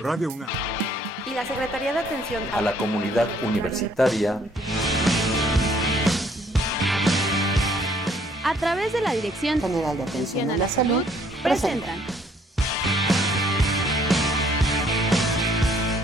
Radio UNAM. Y la Secretaría de Atención a la Comunidad Universitaria. A través de la Dirección General de Atención a la Salud presentan.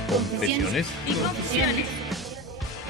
Confesiones. Y confusiones.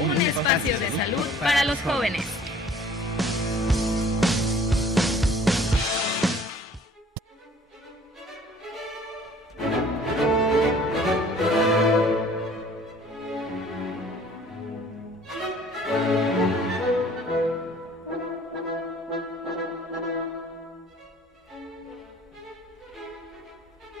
Un espacio de salud para los jóvenes.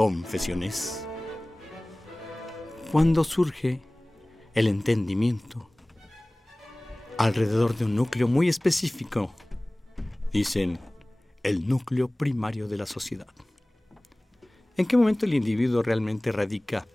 Confesiones. Cuando surge el entendimiento alrededor de un núcleo muy específico, dicen el núcleo primario de la sociedad. ¿En qué momento el individuo realmente radica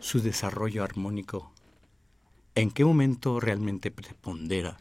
su desarrollo armónico? ¿En qué momento realmente prepondera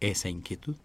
esa inquietud?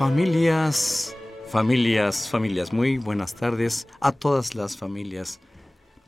Familias, familias, familias, muy buenas tardes a todas las familias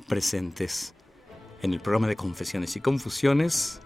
presentes en el programa de Confesiones y Confusiones.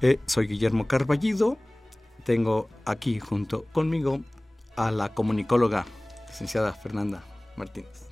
Eh, soy Guillermo Carballido, tengo aquí junto conmigo a la comunicóloga, licenciada Fernanda Martínez.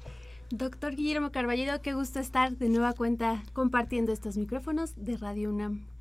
Doctor Guillermo Carballido, qué gusto estar de nueva cuenta compartiendo estos micrófonos de Radio UNAM.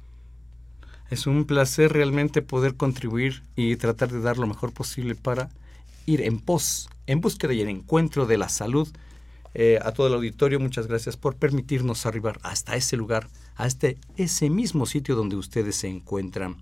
Es un placer realmente poder contribuir y tratar de dar lo mejor posible para ir en pos, en búsqueda y en encuentro de la salud. Eh, a todo el auditorio, muchas gracias por permitirnos arribar hasta ese lugar, a este, ese mismo sitio donde ustedes se encuentran,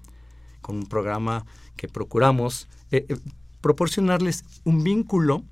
con un programa que procuramos eh, eh, proporcionarles un vínculo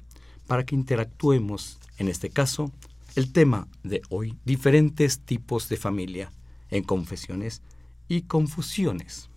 para que interactuemos, en este caso, el tema de hoy, diferentes tipos de familia, en confesiones y confusiones.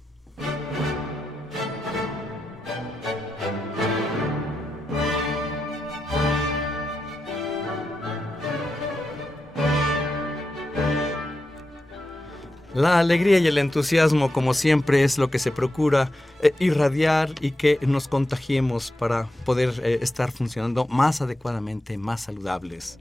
La alegría y el entusiasmo, como siempre, es lo que se procura eh, irradiar y que nos contagiemos para poder eh, estar funcionando más adecuadamente, más saludables.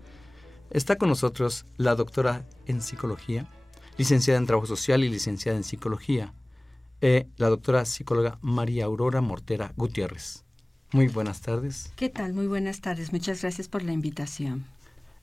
Está con nosotros la doctora en psicología, licenciada en Trabajo Social y licenciada en Psicología, eh, la doctora psicóloga María Aurora Mortera Gutiérrez. Muy buenas tardes. ¿Qué tal? Muy buenas tardes. Muchas gracias por la invitación.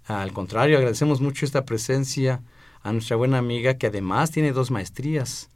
Al contrario, agradecemos mucho esta presencia a nuestra buena amiga que además tiene dos maestrías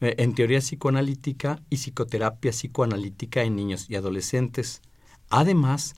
eh, en teoría psicoanalítica y psicoterapia psicoanalítica en niños y adolescentes. Además,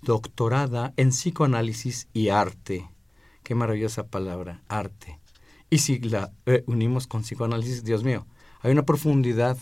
doctorada en psicoanálisis y arte. Qué maravillosa palabra, arte. Y si la eh, unimos con psicoanálisis, Dios mío, hay una profundidad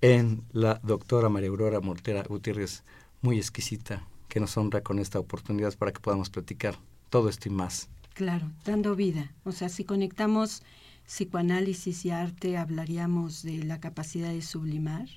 en la doctora María Aurora Mortera Gutiérrez muy exquisita que nos honra con esta oportunidad para que podamos platicar todo esto y más. Claro, dando vida. O sea, si conectamos psicoanálisis y arte, hablaríamos de la capacidad de sublimar,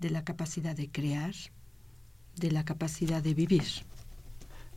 de la capacidad de crear, de la capacidad de vivir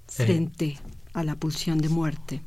frente a la pulsión de muerte,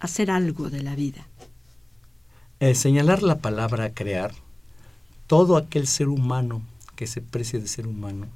hacer algo de la vida. Eh, señalar la palabra crear, todo aquel ser humano que se precie de ser humano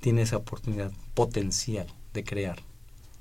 tiene esa oportunidad potencial de crear,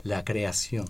la creación.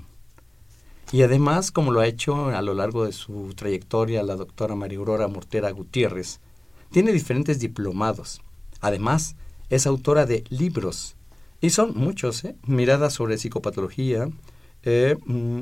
Y además, como lo ha hecho a lo largo de su trayectoria la doctora María Aurora Mortera Gutiérrez, tiene diferentes diplomados. Además, es autora de libros. Y son muchos, ¿eh? Miradas sobre psicopatología, eh, mm,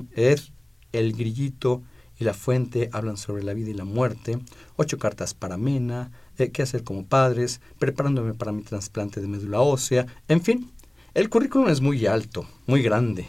El Grillito y La Fuente hablan sobre la vida y la muerte, Ocho cartas para Mena, eh, Qué hacer como padres, Preparándome para mi trasplante de médula ósea, en fin, el currículum es muy alto, muy grande.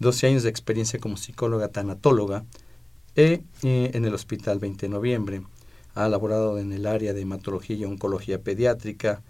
12 años de experiencia como psicóloga tanatóloga eh, en el Hospital 20 de Noviembre. Ha laborado en el área de hematología y oncología pediátrica,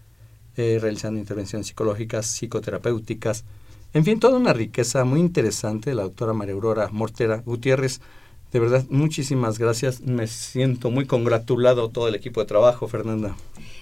eh, realizando intervenciones psicológicas, psicoterapéuticas, en fin, toda una riqueza muy interesante de la doctora María Aurora Mortera Gutiérrez. De verdad, muchísimas gracias. Me siento muy congratulado todo el equipo de trabajo, Fernanda.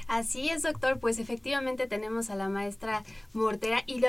Así es, doctor. Pues efectivamente tenemos a la maestra Mortera y lo,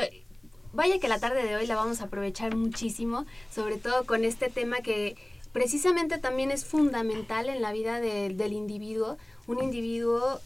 vaya que la tarde de hoy la vamos a aprovechar muchísimo, sobre todo con este tema que precisamente también es fundamental en la vida del individuo. Un individuo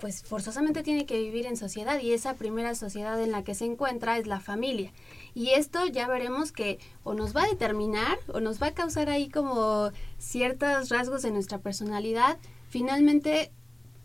pues forzosamente tiene que vivir en sociedad y esa primera sociedad en la que se encuentra es la familia. Y esto ya veremos que o nos va a determinar o nos va a causar ahí como ciertos rasgos de nuestra personalidad. Finalmente,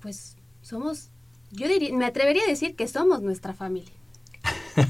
pues somos, yo diría, me atrevería a decir que somos nuestra familia.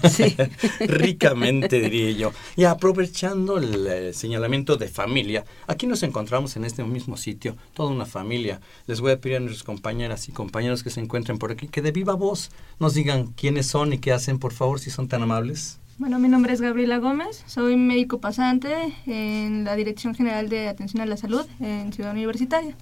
Sí. Ricamente, diría yo. Y aprovechando el, señalamiento de familia, aquí nos encontramos en este mismo sitio, toda una familia. Les voy a pedir a nuestras compañeras y compañeros que se encuentren por aquí que de viva voz nos digan quiénes son y qué hacen, por favor, si son tan amables. Bueno, mi nombre es Gabriela Gómez, soy médico pasante en la Dirección General de Atención a la Salud en Ciudad Universitaria.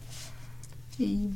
Y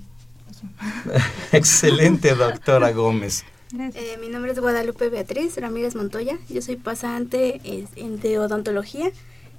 Excelente, doctora Gómez. Eh, mi nombre es Guadalupe Beatriz Ramírez Montoya. Yo soy pasante en, de odontología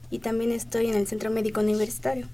y también estoy en el Centro Médico Universitario.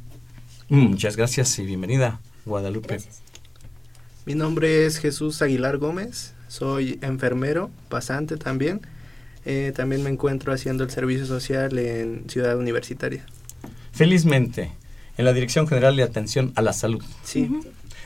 Muchas gracias y bienvenida, Guadalupe. Mi nombre es Jesús Aguilar Gómez. Soy enfermero, pasante también. Eh, también me encuentro haciendo el servicio social en Ciudad Universitaria. Felizmente, en la Dirección General de Atención a la Salud. Sí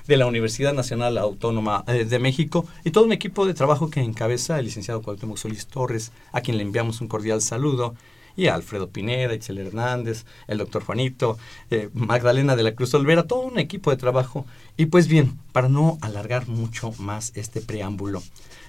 de la Universidad Nacional Autónoma eh, de México y todo un equipo de trabajo que encabeza el licenciado Cuauhtémoc Solís Torres, a quien le enviamos un cordial saludo, y a Alfredo Pineda, Itzel Hernández, el doctor Juanito, eh, Magdalena de la Cruz Olvera, todo un equipo de trabajo. Y pues bien, para no alargar mucho más este preámbulo,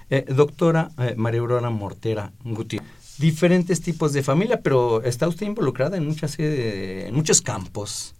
eh, doctora María Aurora Mortera Guti, diferentes tipos de familia, pero está usted involucrada en, muchas, en muchos campos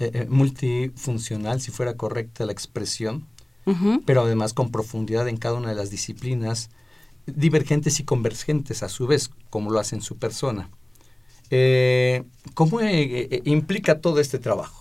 eh, eh, multifuncional, si fuera correcta la expresión, pero además con profundidad en cada una de las disciplinas, divergentes y convergentes a su vez, como lo hace en su persona. Eh, ¿Cómo implica todo este trabajo?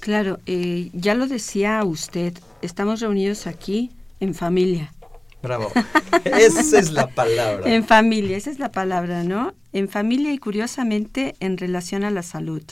Claro, ya lo decía usted, estamos reunidos aquí en familia. Bravo. Esa es la palabra. En familia, esa es la palabra, ¿no? En familia y curiosamente en relación a la salud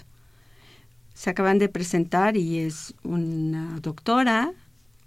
se acaban de presentar y es una doctora,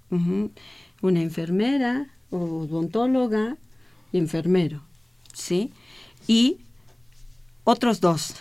una enfermera, odontóloga y enfermero, ¿sí? Y otros dos,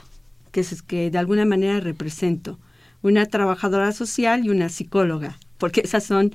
que, es, que de alguna manera represento, una trabajadora social y una psicóloga, porque esas son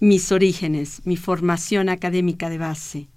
mis orígenes, mi formación académica de base.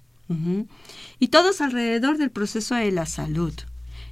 Y todos alrededor del proceso de la salud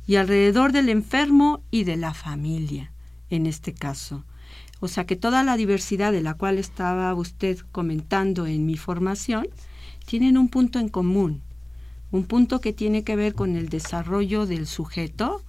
y alrededor del enfermo y de la familia en este caso. O sea que toda la diversidad de la cual estaba usted comentando en mi formación tienen un punto en común, un punto que tiene que ver con el desarrollo del sujeto,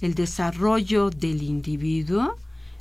el desarrollo del individuo,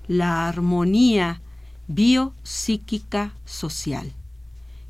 la armonía biopsíquica social,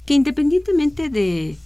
que independientemente de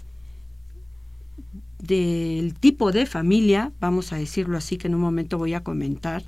del tipo de familia, vamos a decirlo así, que en un momento voy a comentar,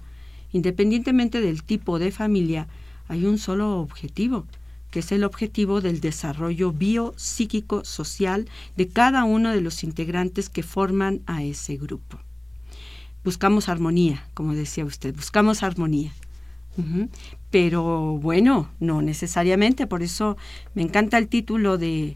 Independientemente del tipo de familia, hay un solo objetivo, que es el objetivo del desarrollo biopsíquico social de cada uno de los integrantes que forman a ese grupo. Buscamos armonía, como decía usted, buscamos armonía. Pero bueno, no necesariamente, por eso me encanta el título de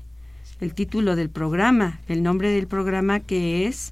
el título del programa, el nombre del programa que es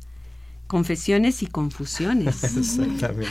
confesiones y confusiones. Exactamente.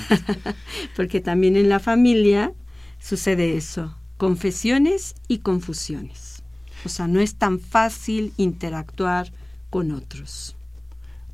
Porque también en la familia sucede eso, confesiones y confusiones. O sea, no es tan fácil interactuar con otros.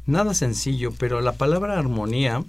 Nada sencillo, pero la palabra armonía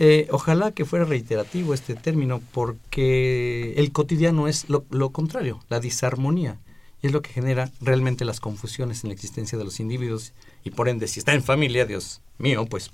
Eh, ojalá que fuera reiterativo este término porque el cotidiano es lo, lo contrario, la disarmonía. Y es lo que genera realmente las confusiones en la existencia de los individuos y por ende, si está en familia, Dios mío, pues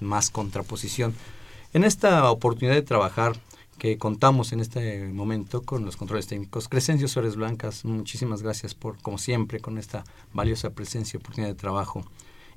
más contraposición. En esta oportunidad de trabajar que contamos en este momento con los controles técnicos, Crescencio Suárez Blancas, muchísimas gracias por, como siempre, con esta valiosa presencia y oportunidad de trabajo.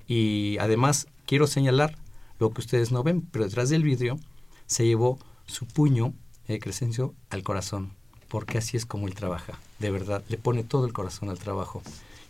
Y además quiero señalar lo que ustedes no ven, pero detrás del vidrio se llevó su puño, eh, Crescencio, al corazón, porque así es como él trabaja, de verdad, le pone todo el corazón al trabajo.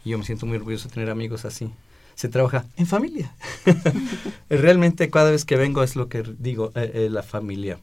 Y yo me siento muy orgulloso de tener amigos así. Se trabaja en familia. Realmente cada vez que vengo es lo que digo, eh, eh, la familia.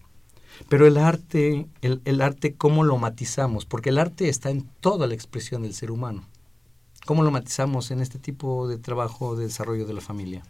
Pero el arte, el, el arte, ¿cómo lo matizamos? Porque el arte está en toda la expresión del ser humano. ¿Cómo lo matizamos en este tipo de trabajo de desarrollo de la familia?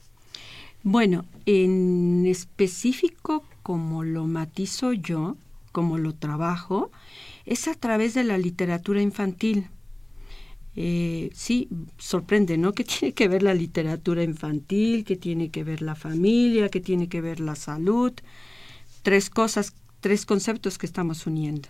Bueno, en específico, como lo matizo yo, como lo trabajo, es a través de la literatura infantil. Eh, sí, sorprende, ¿no? Que tiene que ver la literatura infantil, que tiene que ver la familia, que tiene que ver la salud. Tres cosas, tres conceptos que estamos uniendo.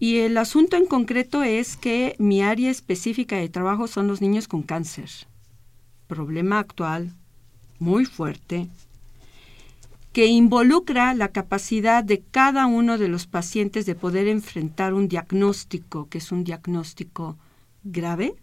Y el asunto en concreto es que mi área específica de trabajo son los niños con cáncer. Problema actual, muy fuerte, que involucra la capacidad de cada uno de los pacientes de poder enfrentar un diagnóstico, que es un diagnóstico grave,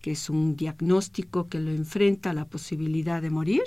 que es un diagnóstico que lo enfrenta a la posibilidad de morir,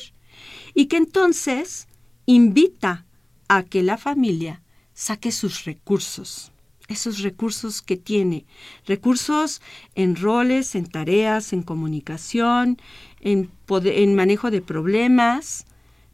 y que entonces invita a que la familia saque sus recursos esos recursos que tiene, recursos en roles, en tareas, en comunicación, en, en manejo de problemas,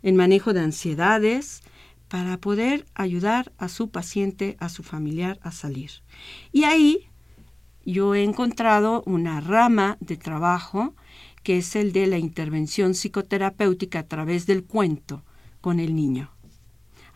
en manejo de ansiedades, para poder ayudar a su paciente, a su familiar a salir. Y ahí yo he encontrado una rama de trabajo que es el de la intervención psicoterapéutica a través del cuento con el niño.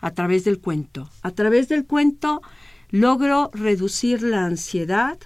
A través del cuento. A través del cuento logro reducir la ansiedad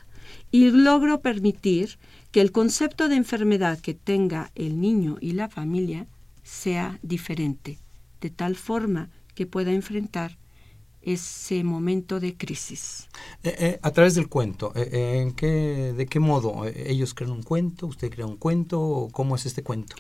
y logro permitir que el concepto de enfermedad que tenga el niño y la familia sea diferente, de tal forma que pueda enfrentar ese momento de crisis. Eh, eh, a través del cuento, eh, ¿en qué, ¿de qué modo? ¿Ellos crean un cuento? ¿Usted crea un cuento? ¿O ¿Cómo es este cuento?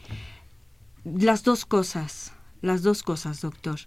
Las dos cosas las dos cosas, doctor.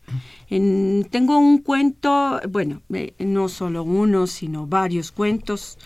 tengo un cuento, bueno, no solo uno, sino varios cuentos,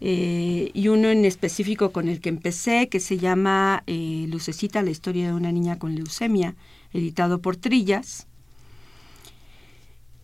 eh, y uno en específico con el que empecé, que se llama eh, Lucecita, la historia de una niña con leucemia, editado por Trillas.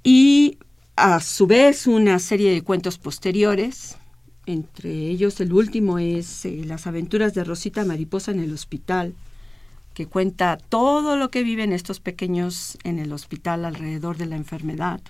Y a su vez una serie de cuentos posteriores, entre ellos el último es Las aventuras de Rosita Mariposa en el hospital, que cuenta todo lo que viven estos pequeños en el hospital alrededor de la enfermedad,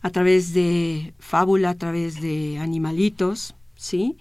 a través de fábula, a través de animalitos, ¿sí?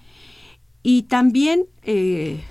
Y también eh,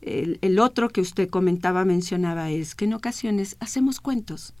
el, otro que usted comentaba, mencionaba, es que en ocasiones hacemos cuentos.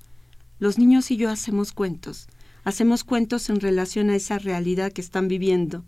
Los niños y yo hacemos cuentos. Hacemos cuentos en relación a esa realidad que están viviendo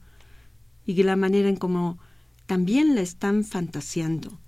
y la manera en cómo también la están fantaseando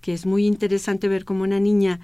que es muy interesante ver como una niña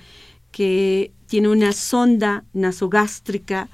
que tiene una sonda nasogástrica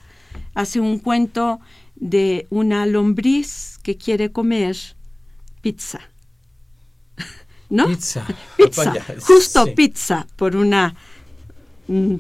hace un cuento de una lombriz que quiere comer pizza. ¿No? Pizza. pizza. Justo pizza por una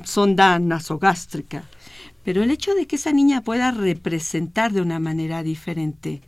sonda nasogástrica. Pero el hecho de que esa niña pueda representar de una manera diferente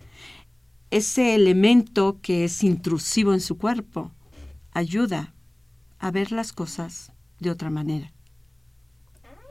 ese elemento que es intrusivo en su cuerpo ayuda a ver las cosas de otra manera.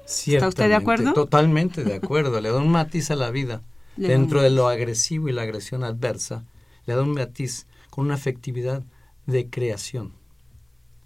¿Está usted de acuerdo? Totalmente de acuerdo. Le da un matiz a la vida. Dentro de lo agresivo y la agresión adversa, le da un matiz con una afectividad de creación.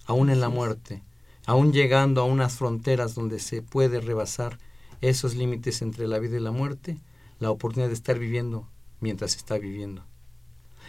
Aún en la muerte, aún llegando a unas fronteras donde se puede rebasar esos límites entre la vida y la muerte, la oportunidad de estar viviendo mientras está viviendo.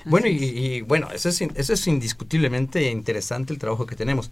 Bueno, y, bueno, eso es, eso es indiscutiblemente interesante el trabajo que tenemos.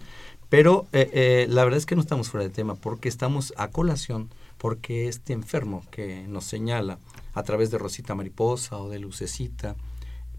Pero eh, eh, la verdad es que no estamos fuera de tema porque estamos a colación, porque este enfermo que nos señala a través de Rosita Mariposa o de Lucecita,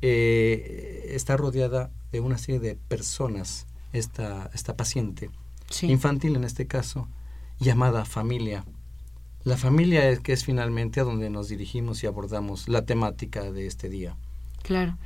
eh, está rodeada de una serie de personas, esta, esta paciente, infantil en este caso, llamada familia, La familia es que es finalmente a donde nos dirigimos y abordamos la temática de este día. Claro.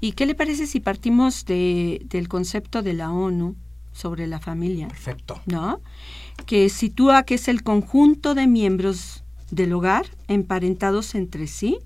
¿Y qué le parece si partimos de, del concepto de la ONU sobre la familia? Perfecto. ¿No? Que sitúa que es el conjunto de miembros del hogar emparentados entre sí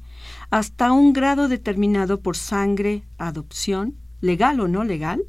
hasta un grado determinado por sangre, adopción, legal o no legal,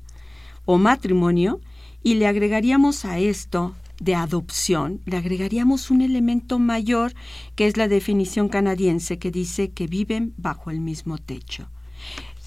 o matrimonio, y le agregaríamos a esto de adopción, le agregaríamos un elemento mayor que es la definición canadiense que dice que viven bajo el mismo techo.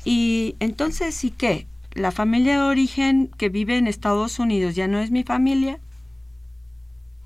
Y entonces, ¿sí qué? ¿La familia de origen que vive en Estados Unidos ya no es mi familia?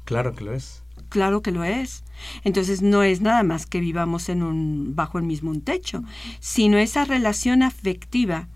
Claro que lo es. Claro que lo es. Entonces no es nada más que vivamos en un bajo el mismo techo, sino esa relación afectiva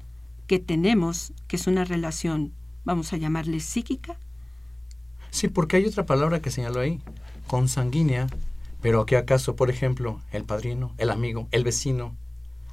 que tenemos, que es una relación, vamos a llamarle psíquica. Sí, porque hay otra palabra que señaló ahí, consanguínea, pero ¿qué acaso, por ejemplo, el padrino, el amigo, el vecino,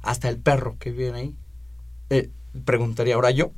hasta el perro que vive ahí? Eh, preguntaría ahora yo,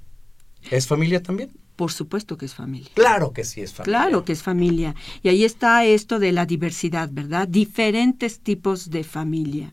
¿es familia también? Por supuesto que es familia. Claro que sí es familia. Claro que es familia. Y ahí está esto de la diversidad, ¿verdad? Diferentes tipos de familia.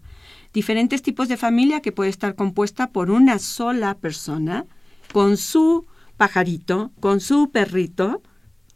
Diferentes tipos de familia que puede estar compuesta por una sola persona con su pajarito, con su perrito,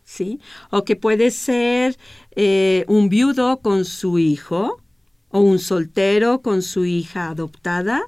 ¿sí? O que puede ser eh, un viudo con su hijo, o un soltero con su hija adoptada,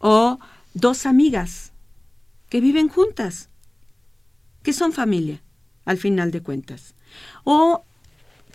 o dos amigas que viven juntas son familia, al final de cuentas. O,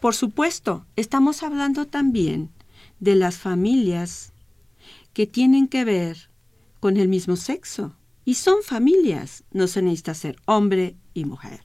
por supuesto, estamos hablando también de las familias que tienen que ver con el mismo sexo. Y son familias, no se necesita ser hombre y mujer.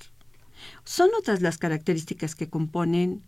Son otras las características que componen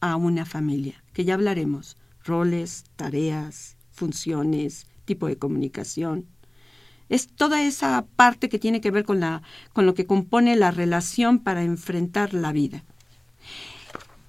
a una familia, que ya hablaremos, roles, tareas, funciones, tipo de comunicación, es toda esa parte que tiene que ver con, la, con lo que compone la relación para enfrentar la vida.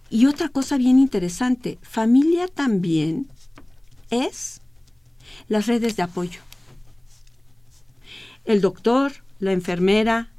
Y otra cosa bien interesante, familia también es las redes de apoyo. El doctor, la enfermera,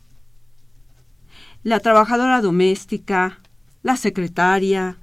la trabajadora doméstica, la secretaria,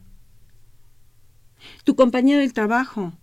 tu compañero del trabajo,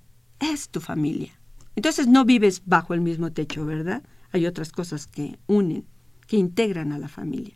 es tu familia. Entonces no vives bajo el mismo techo, ¿verdad? Hay otras cosas que unen, que integran a la familia.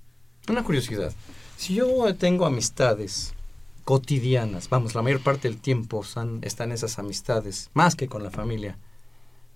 Una curiosidad. Si yo tengo amistades cotidianas, vamos, la mayor parte del tiempo están esas amistades, más que con la familia,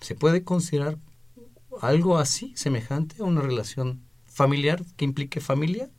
¿se puede considerar algo así, semejante a una relación familiar que implique familia?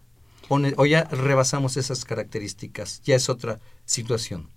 o ya rebasamos esas características? Ya es otra situación.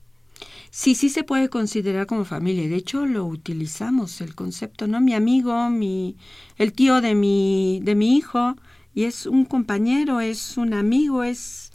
Sí, sí se puede considerar como familia. De hecho, lo utilizamos el concepto, ¿no? Mi amigo, mi, el tío de mi, de mi hijo, y es un compañero, es un amigo, es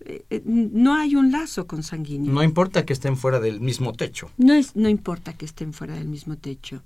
eh, eh, no hay un lazo consanguíneo. No importa que estén fuera del mismo techo. No es, no importa que estén fuera del mismo techo.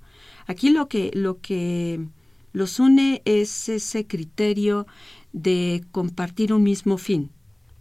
Aquí lo que, lo que los une es ese criterio de compartir un mismo fin,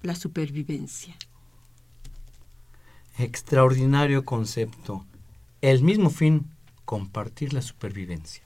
la supervivencia. Extraordinario concepto. El mismo fin, compartir la supervivencia.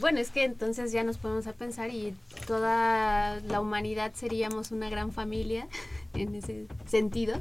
Bueno, es que entonces ya nos ponemos a pensar y toda la humanidad seríamos una gran familia en ese sentido.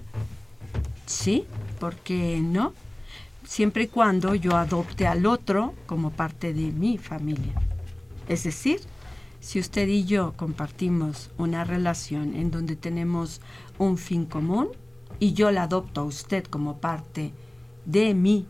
Sí, porque no? Siempre y cuando yo adopte al otro como parte de mi familia. Es decir, si usted y yo compartimos una relación en donde tenemos un fin común, y yo la adopto a usted como parte de mi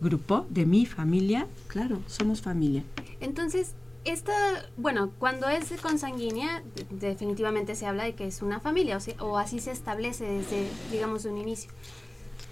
grupo, de mi familia, claro, somos familia. Entonces, esta, bueno, cuando es consanguínea, definitivamente se habla de que es una familia, o, o así se establece desde, digamos, un inicio.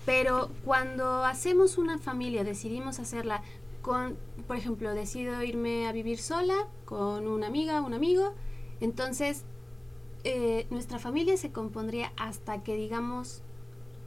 Pero cuando hacemos una familia, decidimos hacerla con, por ejemplo, decido irme a vivir sola con una amiga, un amigo, entonces eh, nuestra familia se compondría hasta que, digamos,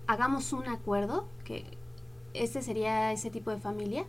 hagamos un acuerdo, que ese sería ese tipo de familia.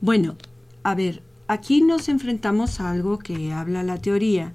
Bueno, a ver, aquí nos enfrentamos a algo que habla la teoría,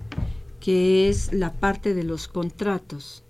que es la parte de los contratos.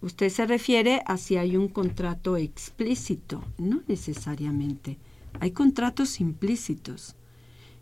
Usted se refiere a si hay un contrato explícito, no necesariamente. Hay contratos implícitos.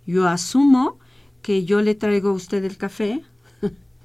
Yo asumo que yo le traigo a usted el café,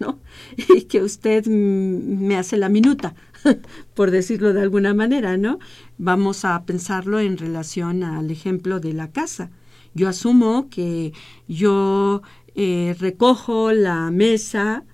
Y que usted me hace la minuta, por decirlo de alguna manera, ¿no? Vamos a pensarlo en relación al ejemplo de la casa. Yo asumo que yo eh, recojo la mesa,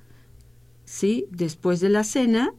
¿sí? Después de la cena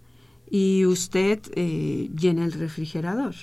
y usted eh, llena el refrigerador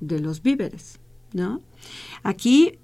de los víveres, ¿no? Aquí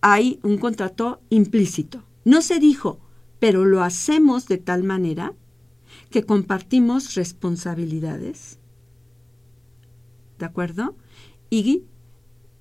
hay un contrato implícito. No se dijo, pero lo hacemos de tal manera que compartimos responsabilidades. ¿De acuerdo? Y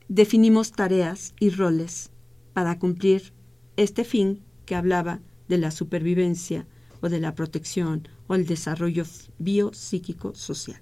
definimos tareas y roles para cumplir este fin que hablaba de la supervivencia o de la protección o el desarrollo biopsíquico social.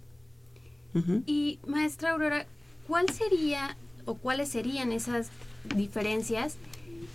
Y maestra Aurora, ¿cuál sería o cuáles serían esas diferencias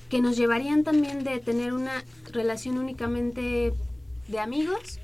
que nos llevarían también de tener una relación únicamente de amigos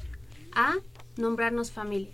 a nombrarnos familia?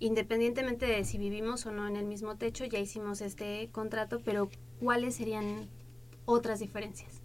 Independientemente de si vivimos o no en el mismo techo, ya hicimos este contrato, pero ¿cuáles serían otras diferencias?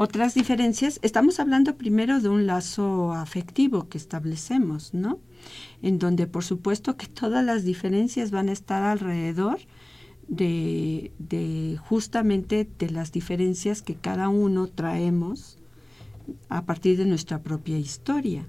Otras diferencias, estamos hablando primero de un lazo afectivo que establecemos, ¿no? En donde por supuesto que todas las diferencias van a estar alrededor de, justamente de las diferencias que cada uno traemos a partir de nuestra propia historia,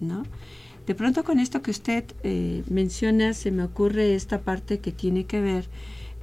¿no? De pronto con esto que usted eh, menciona se me ocurre esta parte que tiene que ver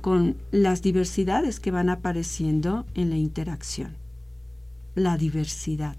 con las diversidades que van apareciendo en la interacción la diversidad.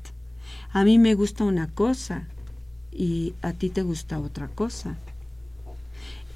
A mí me gusta una cosa y a ti te gusta otra cosa.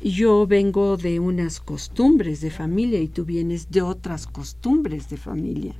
Yo vengo de unas costumbres de familia y tú vienes de otras costumbres de familia.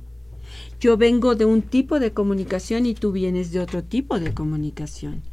Yo vengo de un tipo de comunicación y tú vienes de otro tipo de comunicación.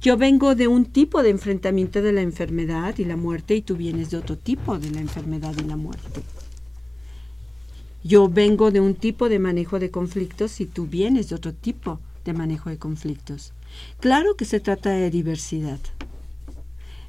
Yo vengo de un tipo de enfrentamiento de la enfermedad y la muerte y tú vienes de otro tipo de la enfermedad y la muerte. Yo vengo de un tipo de manejo de conflictos y tú vienes de otro tipo de manejo de conflictos. Claro que se trata de diversidad.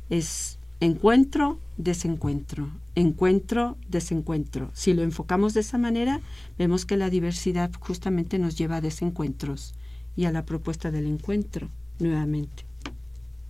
Es encuentro, desencuentro, encuentro, desencuentro. Si lo enfocamos de esa manera, vemos que la diversidad justamente nos lleva a desencuentros y a la propuesta del encuentro nuevamente.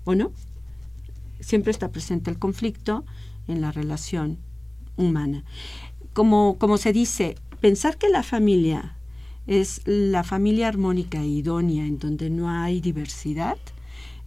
¿O no? Siempre está presente el conflicto en la relación humana como, como se dice, pensar que la familia es la familia armónica e idónea en donde no hay diversidad,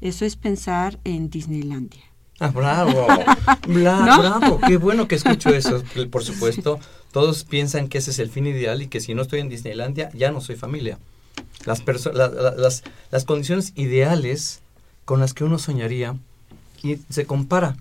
eso es pensar en Disneylandia. Ah, bravo, bravo, qué bueno que escucho eso. Por supuesto, todos piensan que ese es el fin ideal y que si no estoy en Disneylandia ya no soy familia. Las, las, las condiciones ideales con las que uno soñaría y se compara,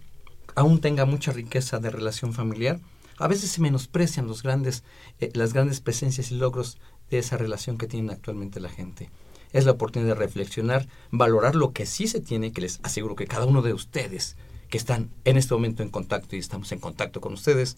aún tenga mucha riqueza de relación familiar, a veces se menosprecian los grandes, eh, las grandes presencias y logros de esa relación que tiene actualmente la gente. Es la oportunidad de reflexionar, valorar lo que sí se tiene, que les aseguro que cada uno de ustedes que están en este momento en contacto y estamos en contacto con ustedes,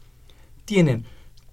tienen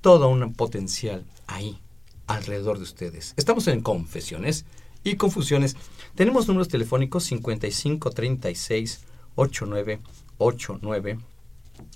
todo un potencial ahí, alrededor de ustedes. Estamos en confesiones y confusiones. Tenemos números telefónicos 5536 8989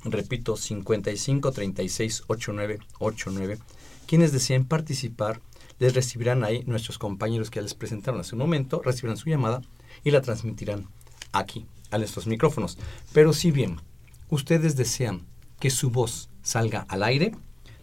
Repito, 55 36 89 89. Quienes deseen participar, les recibirán ahí nuestros compañeros que les presentaron hace un momento, recibirán su llamada y la transmitirán aquí, a nuestros micrófonos. Pero si bien ustedes desean que su voz salga al aire,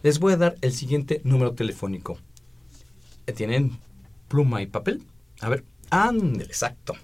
les voy a dar el siguiente número telefónico. ¿Tienen pluma y papel? A ver, ándale, exacto.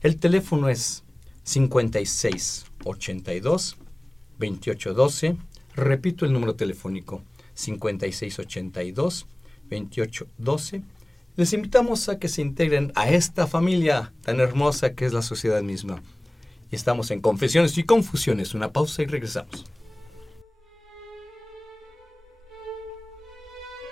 El teléfono es 56 82 2812. Repito el número telefónico 5682 2812. Les invitamos a que se integren a esta familia tan hermosa que es la sociedad misma. Y estamos en Confesiones y Confusiones. Una pausa y regresamos.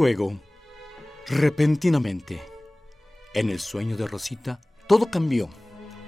Luego, repentinamente, en el sueño de Rosita, todo cambió.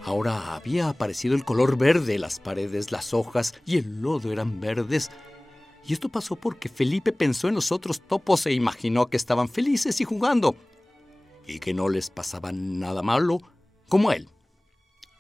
Ahora había aparecido el color verde, las paredes, las hojas y el lodo eran verdes. Y esto pasó porque Felipe pensó en los otros topos e imaginó que estaban felices y jugando, y que no les pasaba nada malo como él.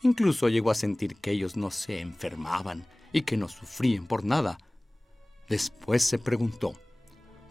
Incluso llegó a sentir que ellos no se enfermaban y que no sufrían por nada. Después se preguntó,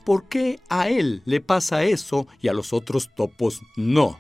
¿por qué a él le pasa eso y a los otros topos no?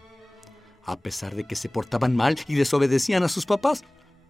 A pesar de que se portaban mal y desobedecían a sus papás,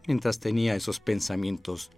mientras tenía esos pensamientos,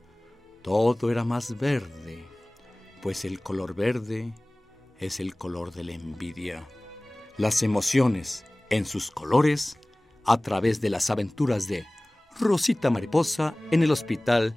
todo era más verde, pues el color verde es el color de la envidia. Las emociones, en sus colores, a través de las aventuras de Rosita Mariposa en el hospital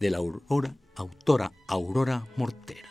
de la Aurora, autora Aurora Mortera.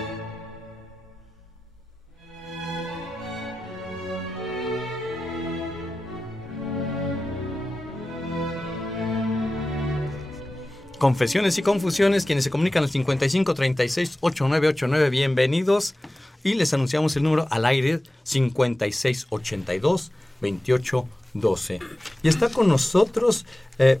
Confesiones y confusiones, quienes se comunican al 55 36 8989, bienvenidos. Y les anunciamos el número al aire 56 82 28 12. Y está con nosotros eh,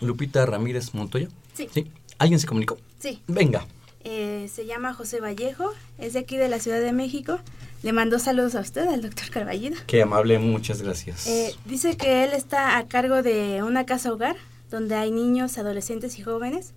Lupita Ramírez Montoya. Sí. ¿Alguien se comunicó? Sí. Venga. Eh, se llama José Vallejo, es de aquí de la Ciudad de México. Le mandó saludos a usted, al doctor Carballido. Qué amable, muchas gracias. Eh, dice que él está a cargo de una casa hogar donde hay niños, adolescentes y jóvenes.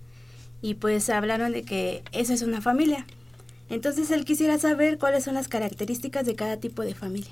Y pues hablaron de que eso es una familia. Entonces él quisiera saber cuáles son las características de cada tipo de familia.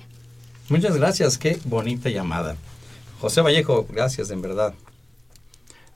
Muchas gracias, qué bonita llamada. José Vallejo, gracias en verdad.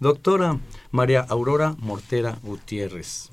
Doctora María Aurora Mortera Gutiérrez,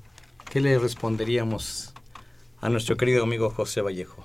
¿qué le responderíamos a nuestro querido amigo José Vallejo?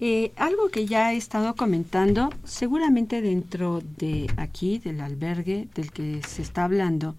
Eh, algo que ya he estado comentando, seguramente dentro de aquí, del albergue del que se está hablando,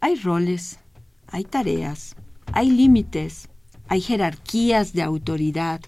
hay roles, hay tareas, hay límites, hay jerarquías de autoridad,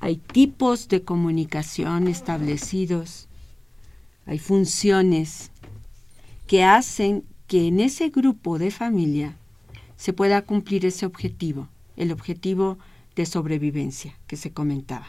hay tipos de comunicación establecidos, hay funciones que hacen que en ese grupo de familia se pueda cumplir ese objetivo, el objetivo de sobrevivencia que se comentaba.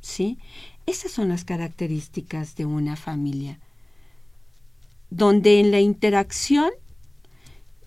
¿Sí? Esas son las características de una familia, donde en la interacción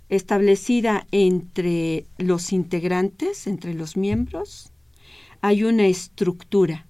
establecida entre los integrantes, entre los miembros, hay una estructura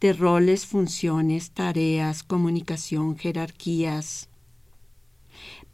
de roles, funciones, tareas, comunicación, jerarquías,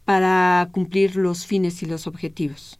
para cumplir los fines y los objetivos.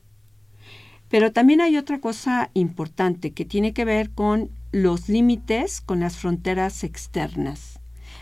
Pero también hay otra cosa importante que tiene que ver con los límites, con las fronteras externas.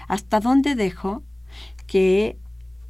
¿Hasta dónde dejo que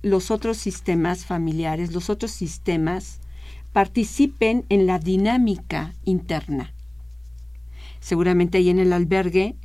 los otros sistemas familiares, los otros sistemas, participen en la dinámica interna? Seguramente ahí en el albergue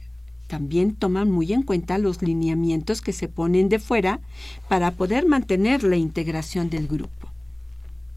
también toman muy en cuenta los lineamientos que se ponen de fuera para poder mantener la integración del grupo.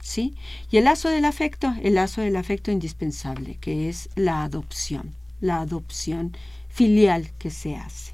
¿Sí? Y el lazo del afecto, el lazo del afecto indispensable, que es la adopción, la adopción filial que se hace.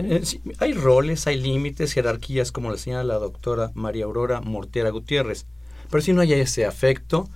Eh, hay roles, hay límites, jerarquías, como le señala la doctora María Aurora Mortera Gutiérrez. Pero si no hay ese afecto,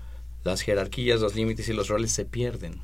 las jerarquías, los límites y los roles se pierden.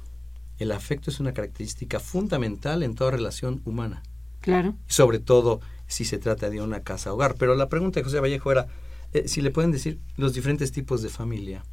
El afecto es una característica fundamental en toda relación humana. Claro. Sobre todo si se trata de una casa hogar. Pero la pregunta de José Vallejo era, eh, si le pueden decir los diferentes tipos de familia.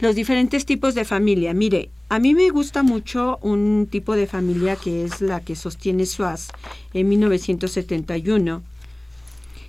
Los diferentes tipos de familia. Mire, a mí me gusta mucho un tipo de familia que es la que sostiene Suaz en 1971,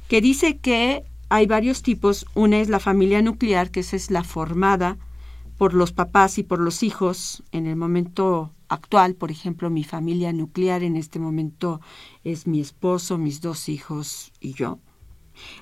que dice que hay varios tipos. Una es la familia nuclear, que esa es la formada por los papás y por los hijos en el momento actual. Por ejemplo, mi familia nuclear en este momento es mi esposo, mis dos hijos y yo.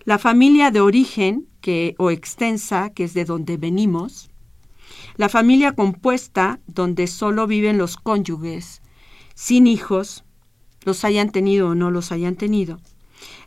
La familia de origen que, o extensa, que es de donde venimos. La familia compuesta, donde solo viven los cónyuges, sin hijos, los hayan tenido o no los hayan tenido.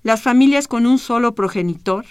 Las familias con un solo progenitor,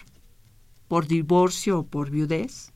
por divorcio o por viudez.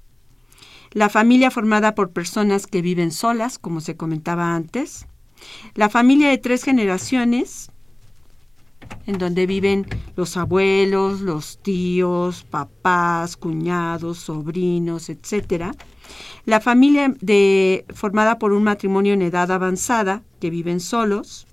La familia formada por personas que viven solas, como se comentaba antes. La familia de tres generaciones, en donde viven los abuelos, los tíos, papás, cuñados, sobrinos, etcétera. La familia de, formada por un matrimonio en edad avanzada, que viven solos.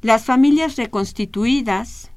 Las familias reconstituidas,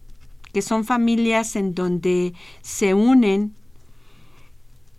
que son familias en donde se unen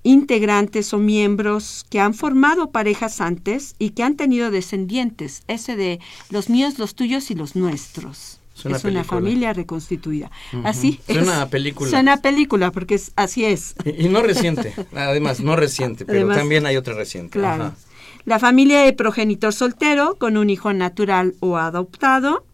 integrantes o miembros que han formado parejas antes y que han tenido descendientes, ese de los míos, los tuyos y los nuestros. Es una es una familia reconstituida. Así es. Suena a película. Suena a película, porque es, así es. Y, y no reciente, además, no reciente, pero Además, también hay otra reciente. Claro. Ajá. La familia de progenitor soltero con un hijo natural o adoptado.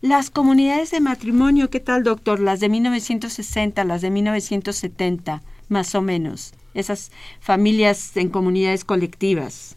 Las comunidades de matrimonio, ¿qué tal, doctor? Las de 1960, las de 1970, más o menos. Esas familias en comunidades colectivas.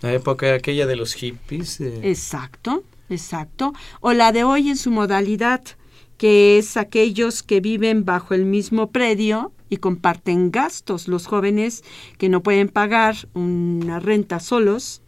La época aquella de los hippies. eh, Exacto, exacto. O la de hoy en su modalidad, que es aquellos que viven bajo el mismo predio y comparten gastos. Los jóvenes que no pueden pagar una renta solos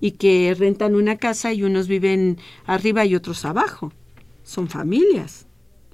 y que rentan una casa y unos viven arriba y otros abajo. Son familias.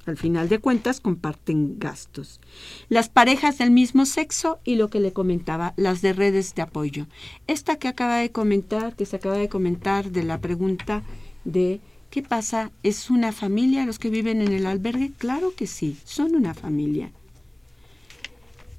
Al final de cuentas comparten gastos. Las parejas del mismo sexo y lo que le comentaba, las de redes de apoyo. Esta que acaba de comentar, que se acaba de comentar de la pregunta de ¿qué pasa? ¿Es una familia los que viven en el albergue? Claro que sí, son una familia.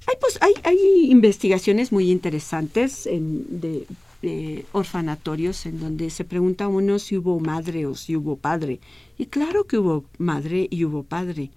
Hay, pues, hay, hay investigaciones muy interesantes en- de, de orfanatorios en donde se pregunta a uno si hubo madre o si hubo padre. Y claro que hubo madre y hubo padre.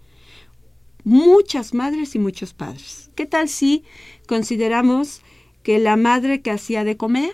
Muchas madres y muchos padres. ¿Qué tal si consideramos que la madre que hacía de comer,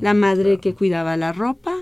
la madre que cuidaba la ropa,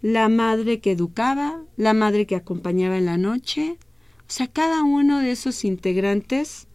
la madre que educaba, la madre que acompañaba en la noche, o sea, cada uno de esos integrantes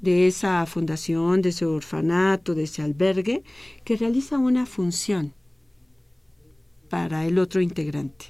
de esa fundación, de ese orfanato, de ese albergue, que realiza una función para el otro integrante,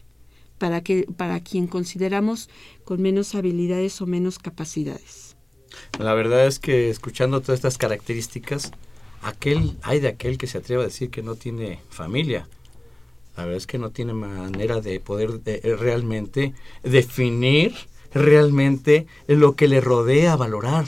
para, que, para quien consideramos con menos habilidades o menos capacidades. La verdad es que escuchando todas estas características, aquel, hay de aquel que se atreva a decir que no tiene familia. La verdad es que no tiene manera de poder eh, realmente definir realmente lo que le rodea, valorar.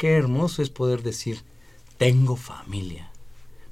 Qué hermoso es poder decir, tengo familia,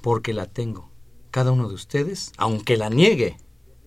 porque la tengo. Cada uno de ustedes, aunque la niegue,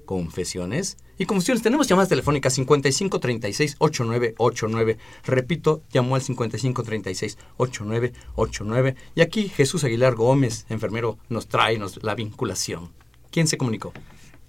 confesiones y confusiones. Tenemos llamadas telefónicas 5536-8989. Repito, llamó al 5536-8989. Y aquí Jesús Aguilar Gómez, enfermero, nos trae nos, la vinculación. ¿Quién se comunicó?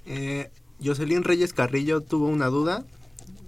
Eh, Jocelyn Reyes Carrillo tuvo una duda,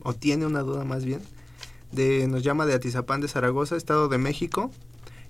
o tiene una duda más bien, nos llama de Atizapán de Zaragoza, Estado de México,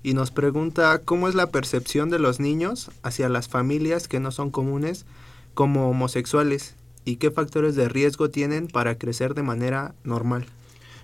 y nos pregunta cómo es la percepción de los niños hacia las familias que no son comunes como homosexuales y qué factores de riesgo tienen para crecer de manera normal.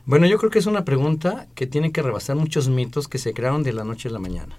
Bueno, yo creo que es una pregunta que tiene que rebasar muchos mitos que se crearon de la noche a la mañana.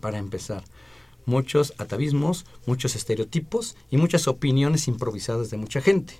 Para empezar, muchos atavismos, muchos estereotipos y muchas opiniones improvisadas de mucha gente.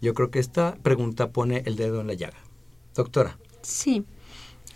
Yo creo que esta pregunta pone el dedo en la llaga. Doctora. Sí.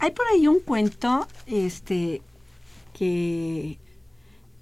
Hay por ahí un cuento este que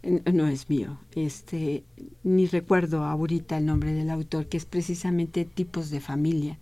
no es mío, este ni recuerdo ahorita el nombre del autor, que es precisamente tipos de familia.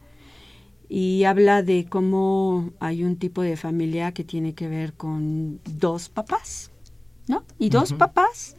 Y habla de cómo hay un tipo de familia que tiene que ver con dos papás, ¿no? Y dos papás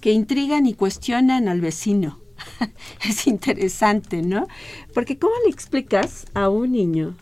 que intrigan y cuestionan al vecino. es interesante, ¿no? Porque ¿cómo le explicas a un niño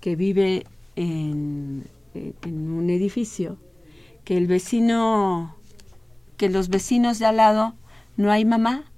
que vive en, un edificio que el vecino, que los vecinos de al lado no hay mamá?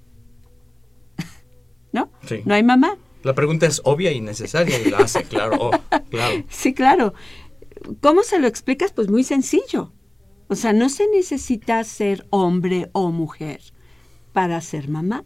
¿No? Sí. No hay mamá. La pregunta es obvia y necesaria y la hace, claro, oh, claro. Sí, claro. ¿Cómo se lo explicas? Pues muy sencillo. O sea, no se necesita ser hombre o mujer para ser mamá.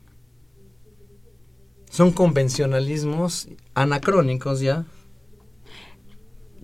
Son convencionalismos anacrónicos ya.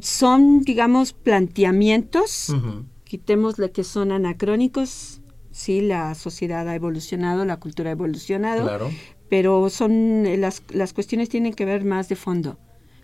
Son, digamos, planteamientos, Ujú. quitémosle que son anacrónicos. Sí, la sociedad ha evolucionado, la cultura ha evolucionado, Claro. pero son eh, las, las cuestiones tienen que ver más de fondo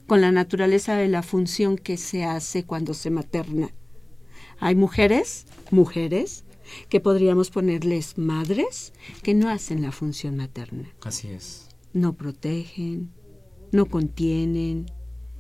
con la naturaleza de la función que se hace cuando se materna. Hay mujeres, mujeres, que podríamos ponerles madres, que no hacen la función materna. Así es. No protegen, no contienen,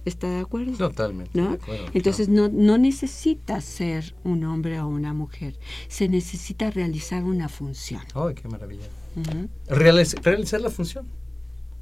¿Está de acuerdo? Totalmente. ¿No? de acuerdo, Entonces no, no necesita ser un hombre o una mujer, se necesita realizar una función. ¡Ay, qué maravilla! Realiz- realizar la función.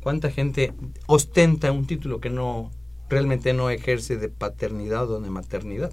¿Cuánta gente ostenta un título que no realmente no ejerce de paternidad o de maternidad?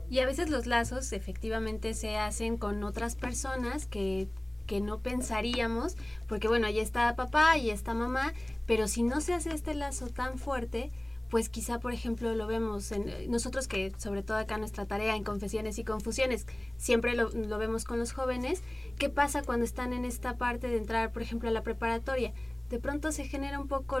Y a veces los lazos efectivamente se hacen con otras personas que, que no pensaríamos, porque bueno, ahí está papá, ahí está mamá, pero si no se hace este lazo tan fuerte, pues quizá, por ejemplo, lo vemos en nosotros que sobre todo acá nuestra tarea en confesiones y confusiones, siempre lo, vemos con los jóvenes, ¿qué pasa cuando están en esta parte de entrar, por ejemplo, a la preparatoria? De pronto se genera un poco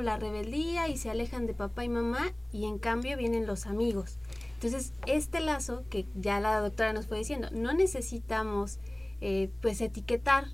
la rebeldía y se alejan de papá y mamá y en cambio vienen los amigos. Entonces, este lazo, que ya la doctora nos fue diciendo, no necesitamos eh, pues etiquetar,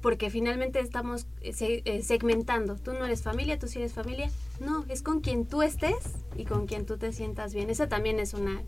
porque finalmente estamos eh, eh, segmentando. Tú no eres familia, tú sí eres familia. No, es con quien tú estés y con quien tú te sientas bien. Esa también es una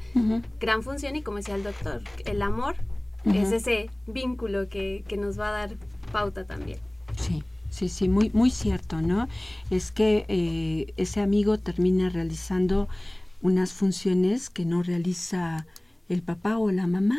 gran función y como decía el doctor, el amor es ese vínculo que, que nos va a dar pauta también. Sí, sí, sí, muy, muy cierto, ¿no? Es que eh, ese amigo termina realizando unas funciones que no realiza el papá o la mamá.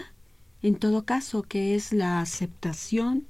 En todo caso, que es la aceptación,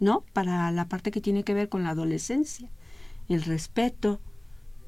¿no? Para la parte que tiene que ver con la adolescencia, el respeto,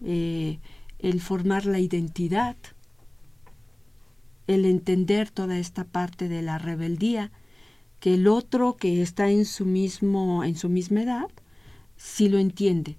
eh, el formar la identidad, el entender toda esta parte de la rebeldía que el otro que está en su mismo en su misma edad sí lo entiende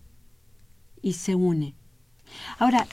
y se une. Ahora,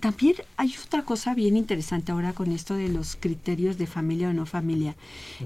también hay otra cosa bien interesante ahora con esto de los criterios de familia o no familia,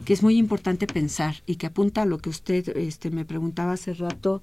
que es muy importante pensar y que apunta a lo que usted este, me preguntaba hace rato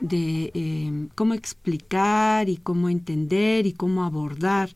de eh, cómo explicar y cómo entender y cómo abordar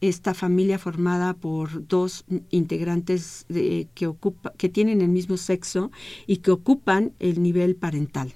esta familia formada por dos integrantes de- que, ocupa, que tienen el mismo sexo y que ocupan el nivel parental,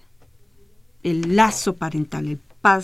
el lazo parental, el,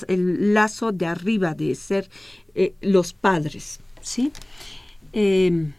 el lazo de arriba de ser eh, los padres, ¿sí? Eh,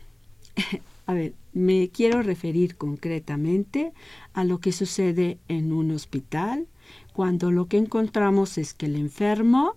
a ver, me quiero referir concretamente a lo que sucede en un hospital cuando lo que encontramos es que el enfermo,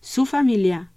su familia,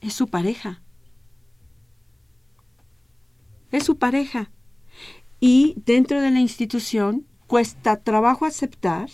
es su pareja. Es su pareja. Y dentro de la institución cuesta trabajo aceptar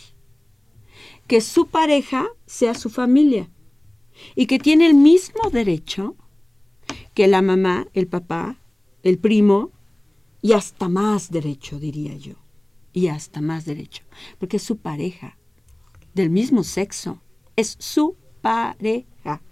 que su pareja sea su familia y que tiene el mismo derecho que la mamá, el papá, el primo y hasta más derecho, diría yo. Y hasta más derecho, porque es su pareja, del mismo sexo, es su pareja,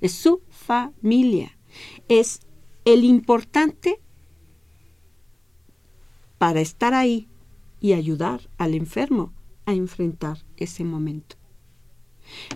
es su familia, es el importante para estar ahí y ayudar al enfermo a enfrentar ese momento.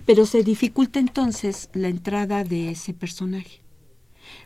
Pero se dificulta entonces la entrada de ese personaje,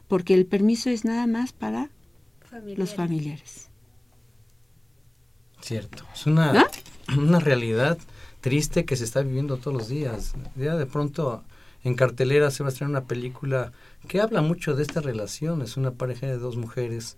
porque el permiso es nada más para los familiares. Cierto. Es una, ¿No? una realidad triste que se está viviendo todos los días. Ya de pronto en cartelera se va a estrenar una película que habla mucho de esta relación. Es una pareja de dos mujeres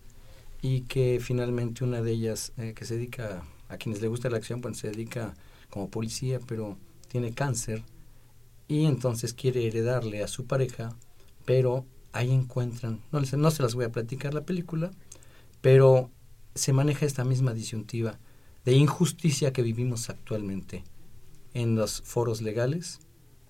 y que finalmente una de ellas eh, que se dedica, a quienes le gusta la acción, pues se dedica como policía, pero tiene cáncer y entonces quiere heredarle a su pareja, pero ahí encuentran, no, no se las voy a platicar la película, pero se maneja esta misma disyuntiva de injusticia que vivimos actualmente en los foros legales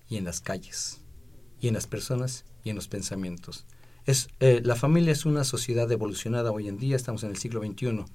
y en las calles, y en las personas y en los pensamientos. Es, eh, la familia es una sociedad evolucionada hoy en día, estamos en el siglo XXI.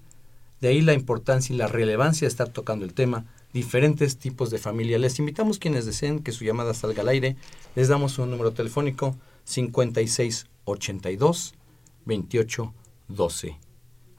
De ahí la importancia y la relevancia de estar tocando el tema, diferentes tipos de familia. Les invitamos quienes deseen que su llamada salga al aire. Les damos un número telefónico 5682 2812.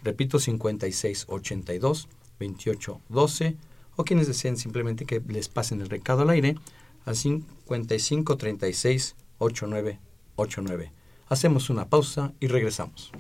Repito, 5682 2812 o quienes deseen simplemente que les pasen el recado al aire al 5536 8989. Hacemos una pausa y regresamos.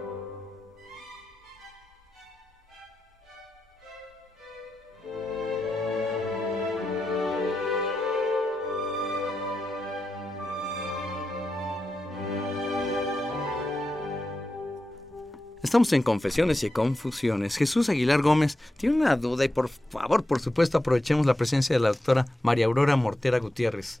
Estamos en Confesiones y Confusiones. Jesús Aguilar Gómez tiene una duda y por favor, por supuesto, aprovechemos la presencia de la doctora María Aurora Mortera Gutiérrez.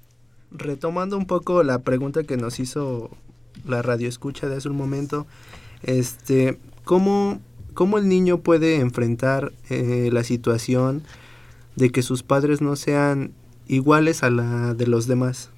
Retomando un poco la pregunta que nos hizo la radio escucha de hace un momento, este, ¿cómo, cómo el niño puede enfrentar eh, la situación de que sus padres no sean iguales a la de los demás?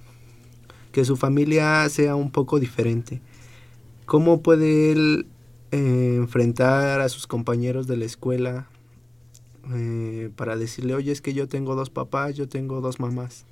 Que su familia sea un poco diferente. ¿Cómo puede él eh, enfrentar a sus compañeros de la escuela eh, para decirle, oye, es que yo tengo dos papás, yo tengo dos mamás?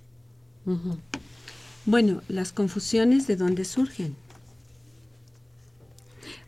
Bueno, las confusiones de dónde surgen.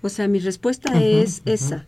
O sea, mi respuesta es esa.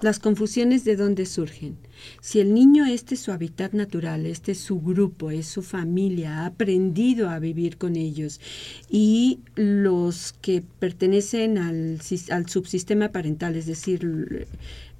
Las confusiones de dónde surgen. Si el niño este es su hábitat natural, este es su grupo, es su familia, ha aprendido a vivir con ellos y los que pertenecen al, al subsistema parental, es decir,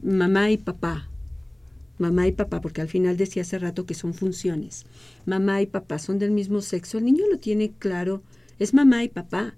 mamá y papá, mamá y papá, porque al final decía hace rato que son funciones. Mamá y papá son del mismo sexo, el niño lo tiene claro, es mamá y papá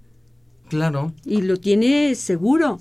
Claro. y lo tiene seguro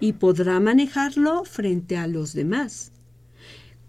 y podrá manejarlo frente a los demás.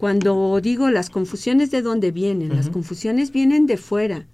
Cuando digo las confusiones de dónde vienen, las confusiones vienen de fuera.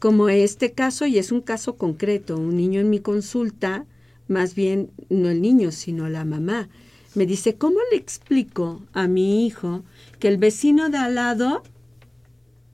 Como este caso, y es un caso concreto, un niño en mi consulta, más bien no el niño, sino la mamá, me dice, ¿cómo le explico a mi hijo que el vecino de al lado,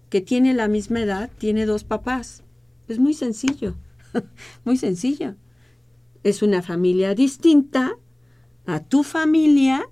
que tiene la misma edad, tiene dos papás? Es muy sencillo, muy sencillo. Es una familia distinta a tu familia.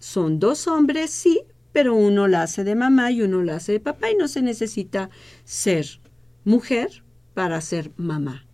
Son dos hombres, sí, pero uno la hace de mamá y uno la hace de papá y no se necesita ser mujer para ser mamá,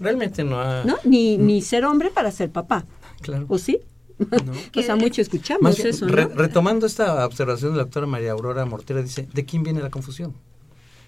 Realmente no ha... ¿no? Ni, ni ser hombre para ser papá, Claro. ¿o sí? o sea, mucho escuchamos Más eso, re- ¿no? retomando esta observación de la doctora María Aurora Mortera, dice, ¿de quién viene la confusión?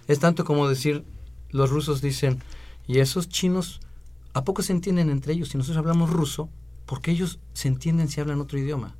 Es tanto como decir, los rusos dicen, ¿y esos chinos a poco se entienden entre ellos? Si nosotros hablamos ruso, porque ellos se entienden si hablan otro idioma.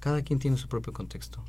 Cada quien tiene su propio contexto.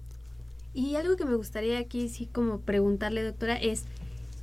Y algo que me gustaría aquí sí como preguntarle, doctora, es,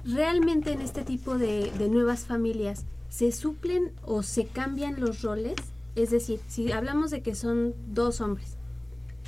¿realmente en este tipo de, nuevas familias se suplen o se cambian los roles? Es decir, si hablamos de que son dos hombres,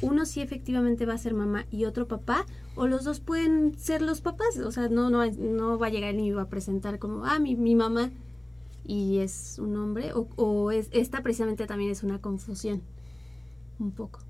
uno sí efectivamente va a ser mamá y otro papá, o los dos pueden ser los papás, o sea, no, no, no va a llegar ni va a presentar como, ah, mi, mi mamá, y es un hombre, o, o es, esta precisamente también es una confusión, un poco.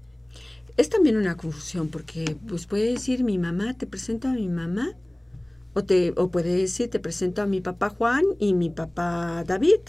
Es también una confusión porque pues puede decir mi mamá, te presento a mi mamá, o, te, o puede decir te presento a mi papá Juan y mi papá David.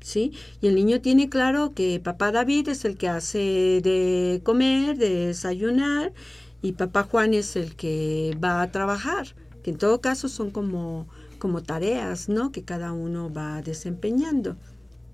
¿Sí? Y el niño tiene claro que papá David es el que hace de comer, de desayunar, y papá Juan es el que va a trabajar, que en todo caso son como, como tareas, ¿no? Que cada uno va desempeñando,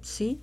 ¿sí?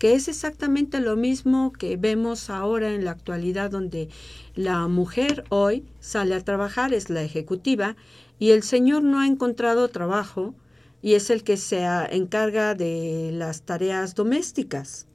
Que es exactamente lo mismo que vemos ahora en la actualidad donde la mujer hoy sale a trabajar, es la ejecutiva, y el señor no ha encontrado trabajo y es el que se encarga de las tareas domésticas.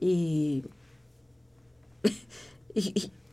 Y-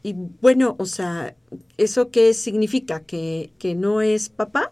y bueno, o sea, ¿eso qué significa? ¿Que, que no es papá?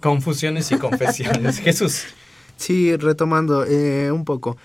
Confusiones y confesiones. Jesús. Sí, retomando eh, un poco.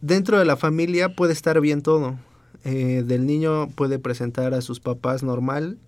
Dentro de la familia puede estar bien todo. Eh, del niño puede presentar a sus papás normal,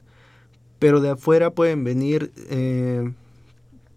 pero de afuera pueden venir eh,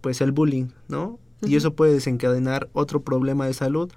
pues el bullying, ¿no? Y eso puede desencadenar otro problema de salud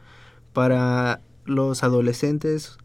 para los adolescentes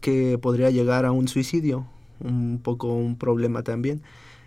que podría llegar a un suicidio, un poco un problema también.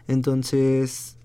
Entonces,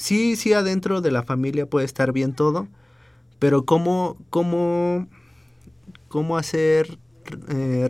sí, sí, adentro de la familia puede estar bien todo, pero cómo, cómo, cómo hacer, eh,